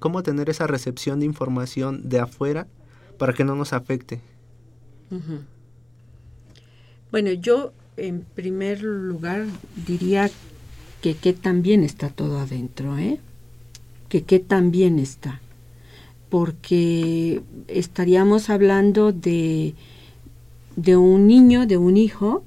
cómo tener esa recepción de información de afuera para que no nos afecte. Bueno, yo en primer lugar diría que qué tan bien está todo adentro, ¿eh? Que qué tan bien está. Porque estaríamos hablando de, de un niño, de un hijo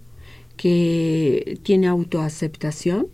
que tiene autoaceptación,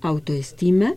autoestima,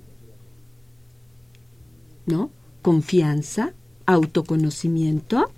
¿no? Confianza, autoconocimiento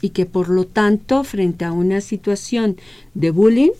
y que por lo tanto frente a una situación de bullying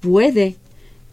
puede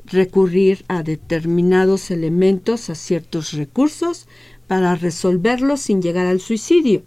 recurrir a determinados elementos, a ciertos recursos, para resolverlos sin llegar al suicidio.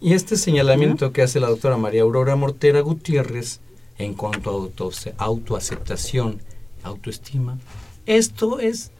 Y este señalamiento que hace la doctora María Aurora Mortera Gutiérrez en cuanto a auto, autoaceptación, autoestima, esto es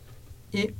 eh,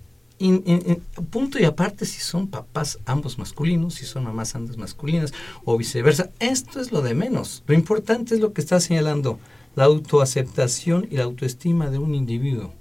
punto y aparte si son papás ambos masculinos, si son mamás ambas masculinas o viceversa. Esto es lo de menos. Lo importante es lo que está señalando, la autoaceptación y la autoestima de un individuo.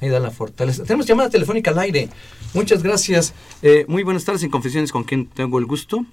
Ahí da la fortaleza. Tenemos llamada telefónica al aire. Muchas gracias. Eh, muy buenas tardes en Confesiones con quien tengo el gusto.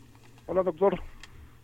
Hola doctor,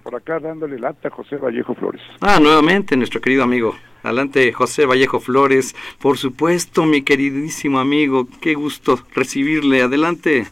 por acá dándole lata a José Vallejo Flores. Ah, nuevamente nuestro querido amigo. Adelante, José Vallejo Flores. Por supuesto, mi queridísimo amigo. Qué gusto recibirle. Adelante.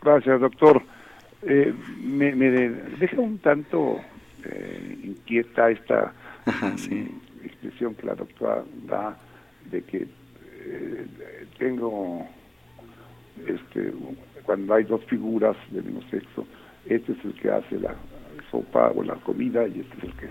Gracias, doctor. Eh, me, deja un tanto eh, inquieta esta expresión que la doctora da de que eh, tengo, este, cuando hay dos figuras del mismo sexo, este es el que hace la sopa o la comida y este es el que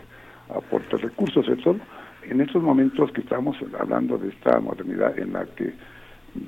aporta recursos. Eso en estos momentos que estamos hablando de esta modernidad en la que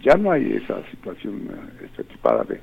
ya no hay esa situación eh, estereotipada de,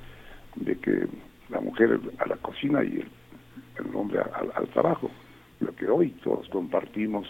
de que la mujer a la cocina y el, hombre al, trabajo, lo que hoy todos compartimos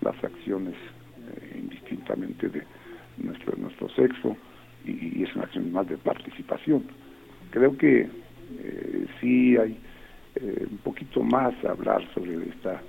las acciones eh, indistintamente de nuestro, nuestro sexo y, es una acción más de participación. Creo que eh, sí hay un poquito más a hablar sobre esta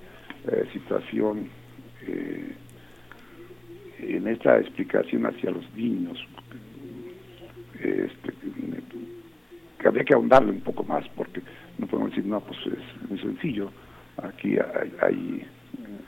situación eh, en esta explicación hacia los niños, este, que habría que ahondarle un poco más, porque no podemos decir, no, pues es muy sencillo, aquí hay, eh,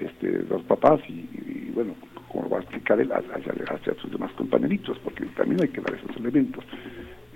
este, dos papás y, bueno, como lo va a explicar él, hacia, sus demás compañeritos, porque también hay que dar esos elementos.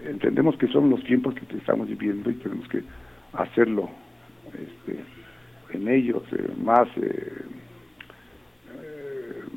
Entendemos que son los tiempos que estamos viviendo y tenemos que hacerlo este, en ellos eh, más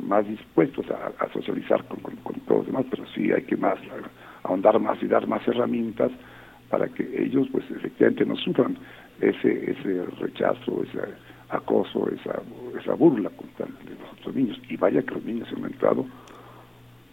más dispuestos a, socializar con, todos los demás, pero sí hay que más ahondar más y dar más herramientas para que ellos pues efectivamente no sufran ese ese rechazo, ese acoso, esa, esa burla constante de los otros niños. Y vaya que los niños en entrado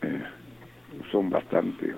eh, son bastante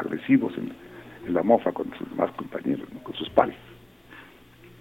agresivos en, la mofa con sus demás compañeros, con sus pares.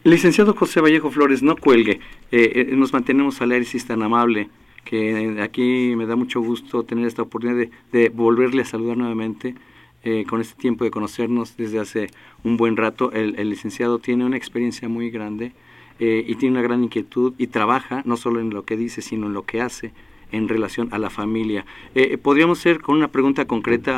Licenciado José Vallejo Flores, no cuelgue. Eh, eh, nos mantenemos al aire si es tan amable que aquí me da mucho gusto tener esta oportunidad de, volverle a saludar nuevamente eh, con este tiempo de conocernos desde hace un buen rato. El, licenciado tiene una experiencia muy grande eh, y tiene una gran inquietud y trabaja no solo en lo que dice, sino en lo que hace en relación a la familia. Eh, ¿Podríamos ser con una pregunta concreta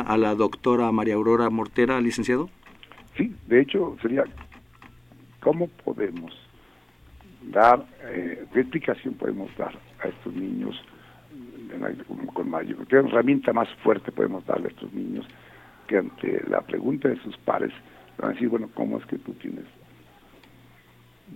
a la doctora María Aurora Mortera, licenciado? Sí, de hecho sería, ¿cómo podemos dar, qué explicación podemos dar a estos niños con mayor, qué herramienta más fuerte podemos darle a estos niños que ante la pregunta de sus pares van a decir, bueno, ¿cómo es que tú tienes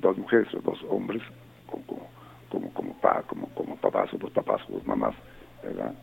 dos mujeres o dos hombres como, como, como, pa, como, como papás o dos papás o dos mamás, ¿verdad?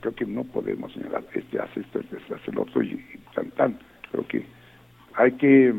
Creo, que no podemos señalar, este hace esto, este hace el otro y, tan tan. Creo que hay que eh,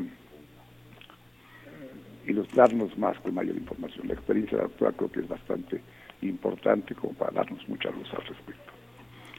ilustrarnos más con mayor información. La experiencia de la doctora creo que es bastante importante como para darnos mucha luz al respecto.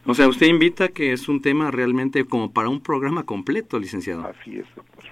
O sea, usted invita que es un tema realmente como para un programa completo, licenciado. Así es, doctor.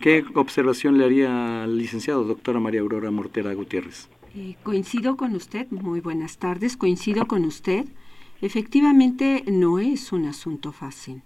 ¿Qué observación le haría al licenciado, doctora María Aurora Mortera Gutiérrez? Eh, coincido con usted, muy buenas tardes, coincido con usted. Efectivamente, no es un asunto fácil.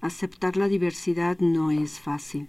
Aceptar la diversidad no es fácil.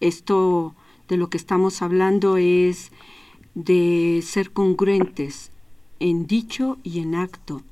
Esto de lo que estamos hablando es de ser congruentes en dicho y en acto,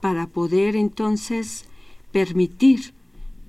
para poder entonces permitir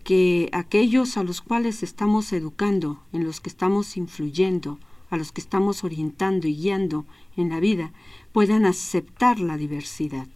que aquellos a los cuales estamos educando, en los que estamos influyendo, a los que estamos orientando y guiando en la vida, puedan aceptar la diversidad.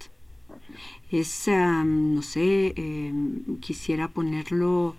Es, no sé, em, quisiera ponerlo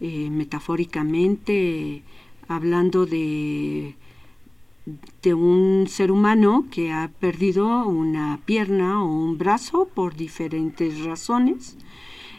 eh, metafóricamente, hablando de de un ser humano que ha perdido una pierna o un brazo por diferentes razones,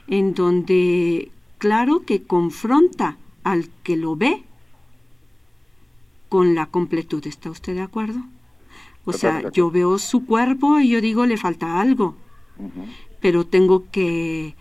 en donde claro que confronta al que lo ve con la completud. ¿Está usted de acuerdo? O sea, yo veo su cuerpo y yo digo, le falta algo. pero tengo que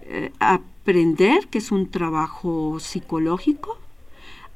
eh, aprender que es un trabajo psicológico,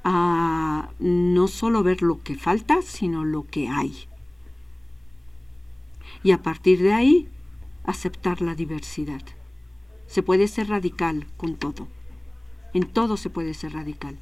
a no solo ver lo que falta, sino lo que hay. Y a partir de ahí, aceptar la diversidad. Se puede ser radical con todo. En todo se puede ser radical.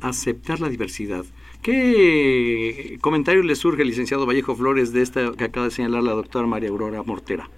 Aceptar la diversidad. ¿Qué comentario le surge, licenciado Vallejo Flores, de esta que acaba de señalar la doctora María Aurora Mortera?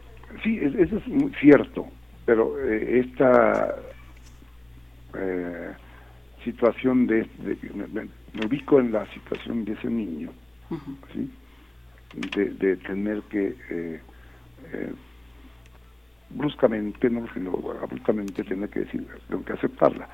Sí, eso es muy cierto, pero eh, esta eh, situación de, me, ubico en la situación de ese niño, ¿sí? de, tener que eh, bruscamente, no sino abruptamente tener que decir, tengo que aceptarla.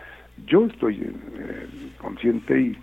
Yo estoy consciente y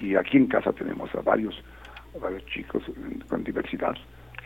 y aquí en casa tenemos a varios, varios chicos con diversidad,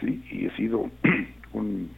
¿sí? y he sido un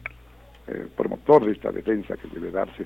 eh, promotor de esta defensa que debe darse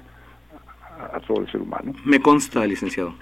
a, todo el ser humano. Me consta, licenciado.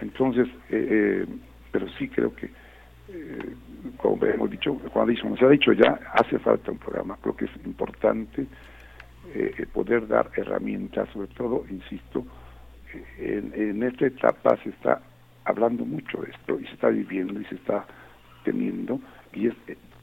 Entonces, eh, eh, pero sí creo que, como hemos dicho, cuando se ha dicho ya, hace falta un programa. Creo que es importante poder dar herramientas, sobre todo, insisto, en, en esta etapa se está hablando mucho de esto y se está viviendo y se está teniendo y es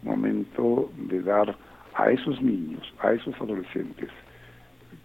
momento de dar a esos niños, a esos adolescentes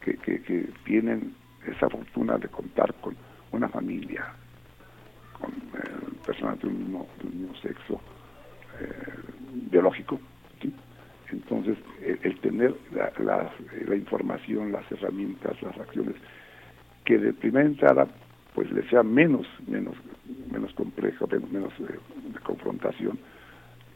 que, tienen esa fortuna de contar con una familia, con eh, personas de un mismo, sexo eh, biológico. Entonces, el, tener la, la, información, las herramientas, las acciones, que de primera entrada pues le sea menos menos menos compleja, menos, menos eh, de confrontación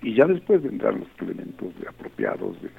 y ya después vendrán los elementos apropiados de,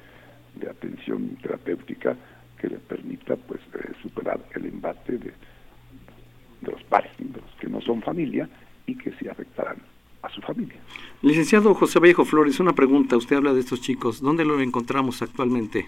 atención terapéutica que le permita pues eh, superar el embate de, de los pares, de los que no son familia y que sí afectarán a su familia. Licenciado José Vallejo Flores, una pregunta. Usted habla de estos chicos. ¿Dónde lo encontramos actualmente?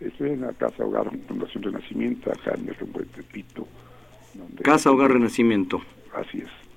Estoy en la Casa Hogar Fundación Renacimiento, acá en el rumbo de Tepito, Casa Hogar Renacimiento. Así es.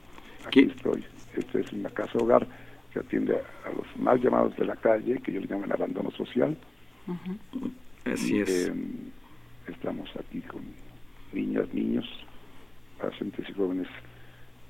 Aquí estoy. Esta es una casa hogar que atiende a, los más llamados de la calle, que yo le llamo el abandono social. Así es. Em, estamos aquí con niñas, niños, adolescentes y jóvenes,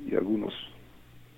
y algunos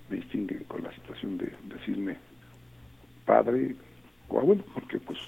me distinguen con la situación de decirme padre o abuelo, porque pues...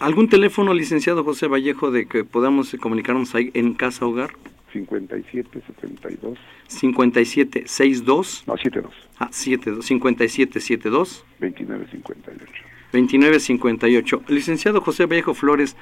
¿Algún teléfono, licenciado José Vallejo, de que podamos comunicarnos ahí en Casa Hogar? 57 72 57 62 no 72 ah 72 57 72 29 58 29 58 licenciado José Vallejo Flores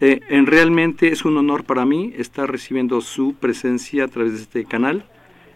eh, en realmente es un honor para mí estar recibiendo su presencia a través de este canal.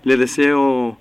Le deseo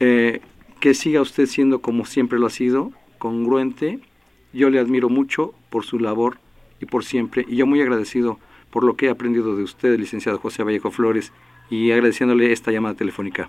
eh, que siga usted siendo como siempre lo ha sido congruente. Yo le admiro mucho por su labor y por siempre y yo muy agradecido por lo que he aprendido de usted, licenciado José Vallejo Flores, y agradeciéndole esta llamada telefónica.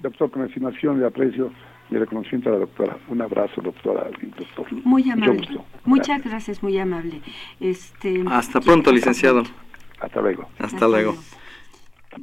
Doctor, con estimación y aprecio y reconocimiento a la doctora. Un abrazo, doctora doctor. Muy amable. Muchas gracias, muy amable. Este, Hasta pronto, licenciado. Hasta luego. Hasta, luego.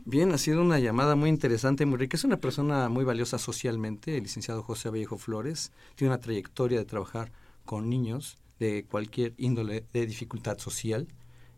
Bien, ha sido una llamada muy interesante, muy rica. Es una persona muy valiosa socialmente, el licenciado José Vallejo Flores. Tiene una trayectoria de trabajar con niños de cualquier índole de dificultad social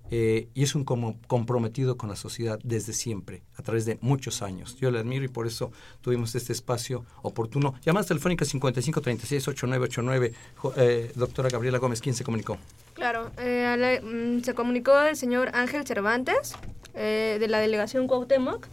eh, y es un como comprometido con la sociedad desde siempre, a través de muchos años. Yo le admiro y por eso tuvimos este espacio oportuno. Llamadas telefónicas 55 36 8989. Eh, doctora Gabriela Gómez, ¿quién se comunicó? Claro, eh, mm, se comunicó el señor Ángel Cervantes de la delegación Cuauhtémoc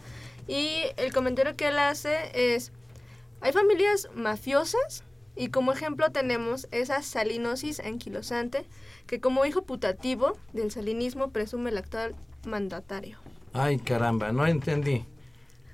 y el comentario que él hace es, hay familias mafiosas y como ejemplo tenemos esa salinosis anquilosante que como hijo putativo del salinismo presume el actual mandatario. Ay, caramba, no entendí.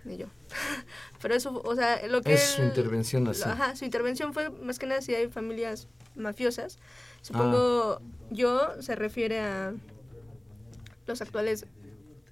Ni yo. Pero eso, o sea, lo que... Es su intervención así. Ajá, su intervención fue más que nada si hay familias mafiosas. Supongo ah. yo se refiere a los actuales,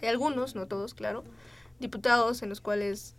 hay algunos, no todos, claro, diputados en los cuales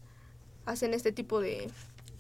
hacen este tipo de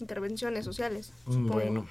intervenciones sociales. Bueno,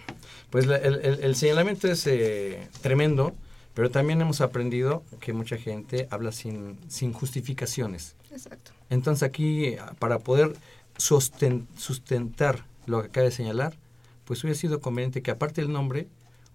pues el, el, señalamiento es eh, tremendo pero también hemos aprendido que mucha gente habla sin, sin justificaciones. Exacto. Entonces aquí, para poder sustentar lo que acaba de señalar, pues hubiera sido conveniente que aparte del nombre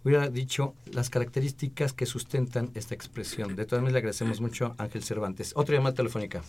hubiera dicho las características que sustentan esta expresión. De todas maneras, le agradecemos mucho a Ángel Cervantes. Otra llamada telefónica.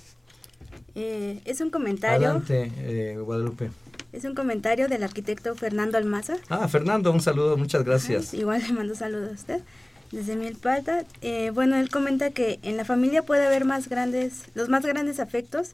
Eh, es un comentario. Adelante, eh, Guadalupe. Es un comentario del arquitecto Fernando Almaza. Ah, Fernando, un saludo, muchas gracias. Ay, igual le mando saludos a usted. Desde Milpalta, eh, bueno, él comenta que en la familia puede haber más grandes, los más grandes afectos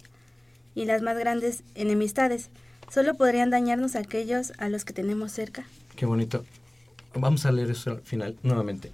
y las más grandes enemistades. Solo podrían dañarnos aquellos a los que tenemos cerca. Qué bonito. Vamos a leer eso al final, nuevamente.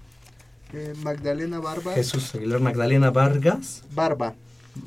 Eh, Magdalena Barba. Jesús Aguilar, Magdalena Vargas. Barba.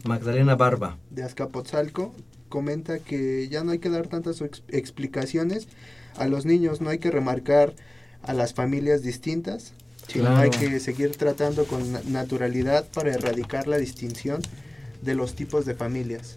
Magdalena Barba. De Azcapotzalco comenta que ya no hay que dar tantas ex- explicaciones a los niños, no hay que remarcar a las familias distintas, sino Claro. hay que seguir tratando con na- naturalidad para erradicar la distinción de los tipos de familias.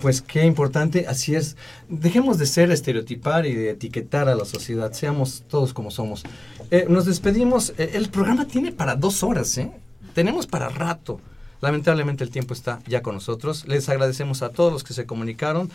Pues qué importante, así es. Dejemos de ser estereotipar y de etiquetar a la sociedad, seamos todos como somos. Eh, nos despedimos, Eh, el programa tiene para dos horas, ¿eh? Tenemos para rato. Lamentablemente el tiempo está ya con nosotros. Les agradecemos a todos los que se comunicaron,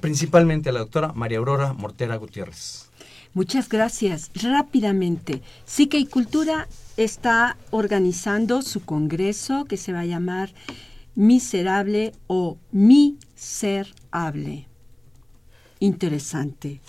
principalmente a la doctora María Aurora Mortera Gutiérrez. Muchas gracias. Rápidamente, Psique y Cultura está organizando su congreso que se va a llamar Miserable o Mi Ser Hable. Interesante.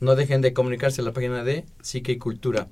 No dejen de comunicarse a la página de Psique y Cultura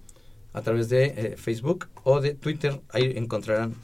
a través de eh, Facebook o de Twitter. Ahí encontrarán.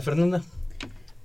Fernanda.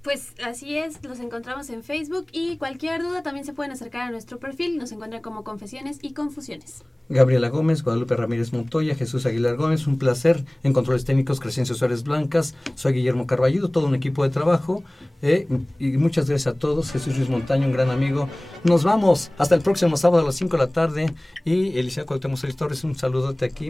Pues así es, los encontramos en Facebook y cualquier duda también se pueden acercar a nuestro perfil, nos encuentran como Confesiones y Confusiones. Gabriela Gómez, Guadalupe Ramírez Montoya, Jesús Aguilar Gómez, un placer. En controles técnicos, Crescencio Suárez Blancas, soy Guillermo Carballido, todo un equipo de trabajo. eh, y muchas gracias a todos. Jesús Luis Montaño, un gran amigo. Nos vamos hasta el próximo sábado a las 5 de la tarde. Y Eliseo Cuauhtémoc Torres, un saludote aquí.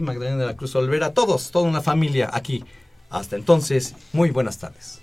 Magdalena de la Cruz Olvera, todos, toda una familia aquí. Hasta entonces, muy buenas tardes.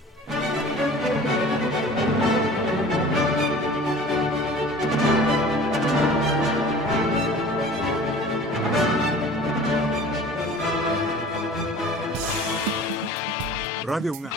Radio UNAM.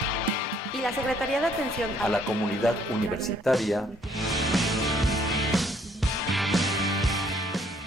Y la Secretaría de Atención a la comunidad universitaria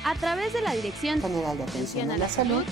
A través de la Dirección General de Atención a la Salud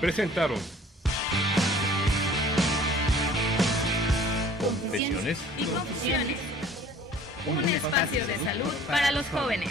Presentaron Confesiones y Confusiones. Un espacio de salud para los jóvenes.